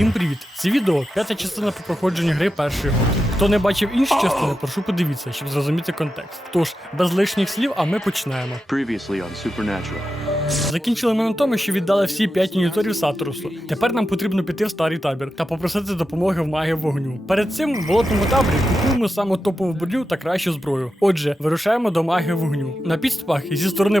Всім привіт! Це відео п'ята частина по проходженню гри першої готи. Хто не бачив інші частини, прошу подивіться, щоб зрозуміти контекст. Тож, без лишніх слів, а ми починаємо. Previously on Supernatural. Закінчили ми на тому, що віддали всі 5 ініторів Саторусу. Тепер нам потрібно піти в старий табір та попросити допомоги в магів вогню. Перед цим в болотному таборі купуємо саму топову броню та кращу зброю. Отже, вирушаємо до магів вогню. На підступах зі сторони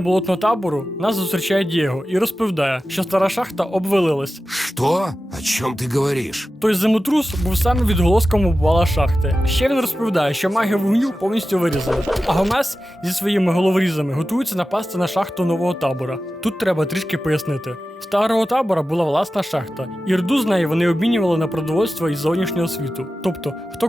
болотного табору нас зустрічає Дієго і розповідає, що стара шахта обвалилась. Что? О чем ты говоришь? Той землетрус був саме відголоском обвала шахти. Ще він розповідає, що маги вогню повністю вирізали. А Гомес зі своїми головорізами готується напасти на шахту нового табора. Тут треба трішки пояснити. Старого табора була власна шахта, і рду з неї вони обмінювали на продовольство із зовнішнього світу. Тобто, хто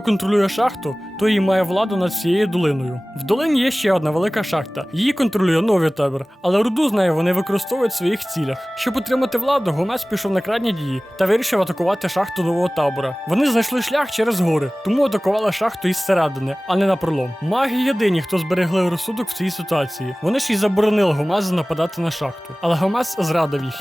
контролює шахту, той і має владу над всією долиною. В долині є ще одна велика шахта. Її контролює новий табір, але руду з неї вони використовують в своїх цілях. Щоб отримати владу, Гомес пішов на крайні дії та вирішив атакувати шахту нового табора. Вони знайшли шлях через гори, тому атакували шахту із середини, а не на пролом. Маги єдині, хто зберегли розсудок в цій ситуації. Вони ж й заборонили Гомезу нападати на шахту. Але Гомес зрадив їх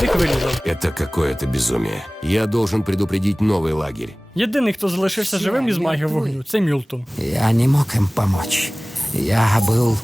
і всіх вирізав. Это какое-то безумие. Я должен предупредить новый лагерь. Єдиний, хто залишився живим із магів вогню, це Мілтон. Я не мог им помочь. Я был...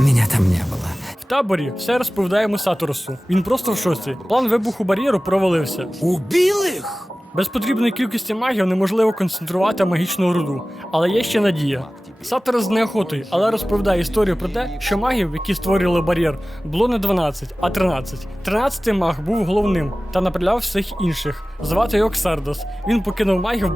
Меня там не было. В таборі все розповідаємо Саторосу. Він просто в шоці. План вибуху бар'єру провалився. Убил их? Без потрібної кількості магів неможливо концентрувати магічну руду, але є ще надія. Саторос з неохотою, але розповідає історію про те, що магів, які створювали бар'єр, було не 12, а 13. 13-й маг був головним та направляв всіх інших. Звати його Ксардос. Він покинув магів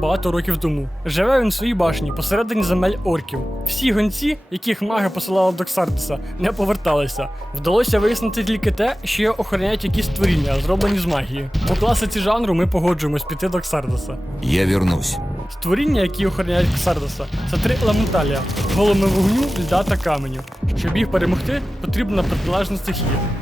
багато років тому. Живе він в своїй башні посередині земель орків. Всі гонці, яких маги посилали до Ксардоса, не поверталися. Вдалося вияснити тільки те, що його охороняють якісь створіння, зроблені з магії. По класиці жанру ми погоджуємось піти до Ксардоса. Я вернусь. Створіння, які охороняють Ксардоса, це три елементалія: голими вогню, льда та каменю. Щоб їх перемогти, потрібна протилежна стихія.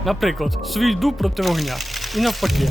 Наприклад, свій йду проти вогня. І навпаки.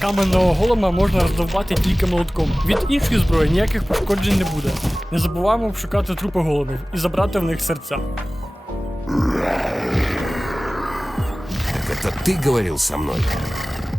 Каменного голема можна роздовбати тільки молотком. Від іншої зброї ніяких пошкоджень не буде. Не забуваємо обшукати трупи големів і забрати в них серця. Так это ты говорил со мной?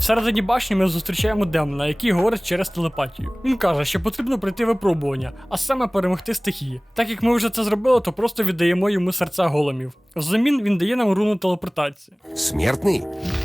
Всередині башні ми зустрічаємо демона, який говорить через телепатію. Він каже, що потрібно пройти випробування, а саме перемогти стихії. Так як ми вже це зробили, то просто віддаємо йому серця големів. Взамін він дає нам руну телепортації. Смертный?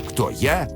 Кто, я?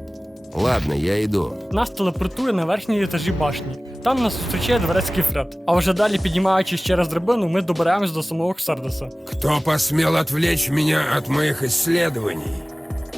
Ладно, я иду. Нас телепортує на верхній етажі башні. Там нас зустрічає дворецький Фред. А вже далі, піднімаючись через драбину, ми добираємось до самого Ксардоса. Кто посмел отвлечь меня от моих исследований?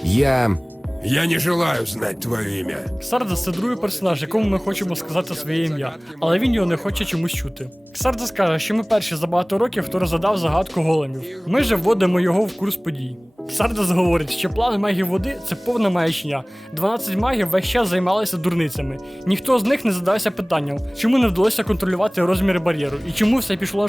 Я... Я не желаю знать твоє ім'я. Сардас це другий персонаж, якому ми хочемо сказати своє ім'я, але він його не хоче чомусь чути. Ксардас каже, що ми перші за багато років, хто розгадав загадку големів. Ми же вводимо його в курс подій. Ксардас говорить, що план магів води це повна маячня. 12 магів весь час займалися дурницями. Ніхто з них не задався питанням, чому не вдалося контролювати розміри бар'єру і чому все пішло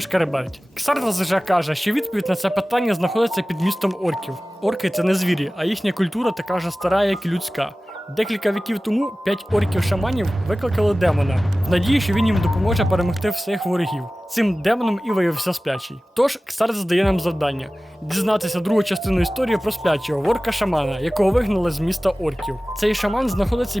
шкереберть. Ксардас же каже, що відповідь на це питання знаходиться під містом орків. Орки це не звірі, а їхня культура така ж стара, як і людська. Декілька віків тому п'ять орків-шаманів викликали демона в надії, що він їм допоможе перемогти всіх ворогів. Цим демоном і виявився сплячий. Тож Ксарт здає нам завдання дізнатися другу частину історії про сплячого ворка шамана, якого вигнали з міста орків. Цей шаман знаходиться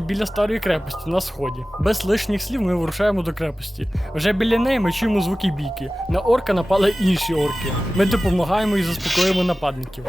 біля старої крепості на сході. Без лишніх слів ми вирушаємо до крепості. Вже біля неї ми чуємо звуки бійки. На орка напали інші орки. Ми допомагаємо і заспокоїмо нападників.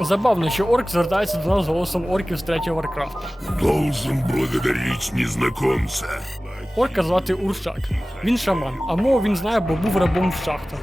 Забавно, що орк звертається до нас голосом орків з третього Варкрафта. Должен благодарить незнакомца. Орка звати Уршак. Він шаман, а мову він знає, бо був рабом в шахтах.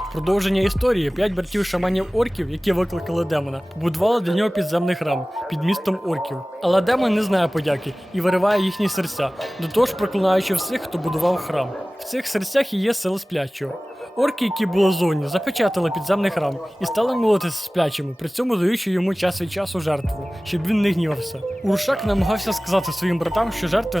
Продовження історії п'ять братів шаманів орків, які викликали демона, будували для нього підземний храм під містом орків. Але демон не знає подяки і вириває їхні серця, до того ж проклинаючи всіх, хто будував храм. В цих серцях і є сила сплячого. Орки, які були зовні, запечатали підземний храм і стали молитися сплячому, при цьому даючи йому час від часу жертву, щоб він не гнівався. Уршак намагався сказати своїм братам, що жертва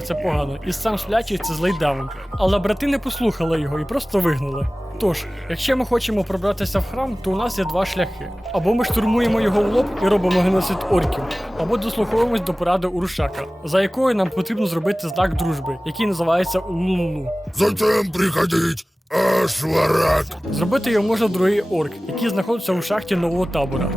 це погано, і сам сплячий це злий демон. Але брати не послухали його і просто вигнали. Тож, якщо ми хочемо пробратися в храм, то у нас є два шляхи: або ми штурмуємо його в лоб і робимо геноцид орків, або дослуховуємось до поради Урушака, за якою нам потрібно зробити знак дружби, який називається Улулу. Зачем приходить? О, шварак! Зробити його може другий орк, який знаходиться у шахті нового табора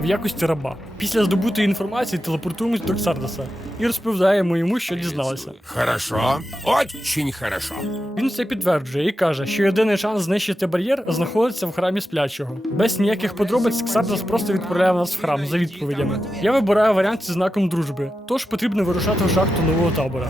в якості раба. Після здобутої інформації телепортуємось до Ксардаса і розповідаємо йому, що дізналися. Хорошо, очень хорошо. Він це підтверджує і каже, що єдиний шанс знищити бар'єр знаходиться в храмі сплячого. Без ніяких подробиць Ксардас просто відправляє нас в храм за відповідями. Я вибираю варіант зі знаком дружби, тож потрібно вирушати в шахту нового табора.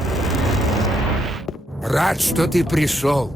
Рад, что ты пришел.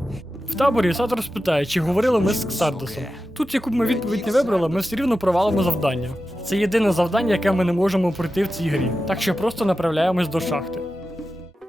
В таборі Сатор спитає, чи говорили ми з Ксардосом. Тут, яку б ми відповідь не вибрали, ми все рівно провалимо завдання. Це єдине завдання, яке ми не можемо пройти в цій грі, так що просто направляємось до шахти.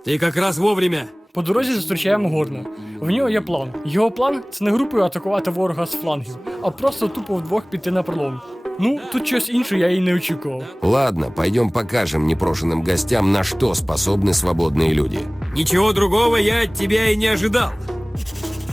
Ты как раз вовремя. По дорозі зустрічаємо Горна. В нього є план. Його план це не групою атакувати ворога з флангів, а просто тупо вдвох піти на пролом. Ну, тут щось інше я і не очікував. Ладно, пойдем покажем непрошенным гостям, на что способны свободные люди. Ничего другого я от тебя и не ожидал.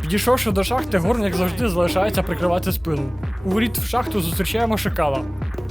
Підійшовши до шахти, Горн, як завжди, залишається прикривати спину. У воріт в шахту зустрічаємо шакала.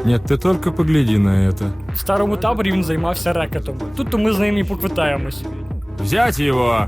Нет, ты только погляди на это. В старому таборі він займався рекетом. Тут то ми з ним і поквитаємось. Взять его!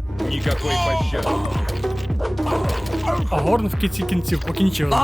А Горн в кінці кінців покінчив. з ним.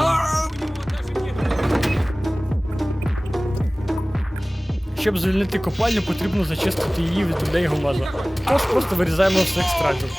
Щоб звільнити копальню, потрібно зачистити її від людей Гомеза. Тож просто вирізаємо всіх стражів.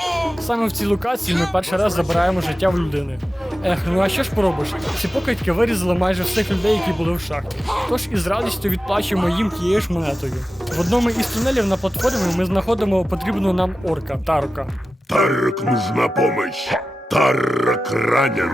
Саме в цій локації ми перший раз забираємо життя в людини. Ех, ну а що ж поробиш? Ці покидьки вирізали майже всіх людей, які були в шахті. Тож із радістю відплачуємо їм тією ж монетою. В одному із тунелів на платформі ми знаходимо потрібну нам орка Тарука. Тарок нужна помощь. Тарок ранен.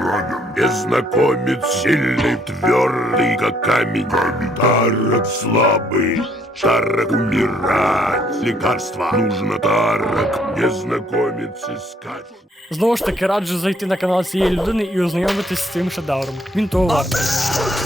Незнакомец сильный, твердый, как камень. Тарок слабый. Тарок умирать. Лекарства. Нужно Тарок. Незнакомец искать. Знову ж таки раджу зайти на канал цієї людини і ознайомитись з цим шедевром. Він того вартий.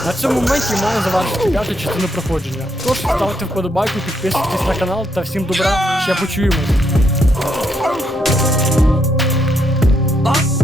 На цьому моменті маю завершити п'яту частину проходження. Тож ставте вподобайку, підписуйтесь на канал та всім добра. Ще почуємось.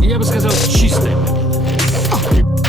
Я бы сказал, чистая.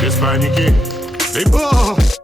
Без паники. Ты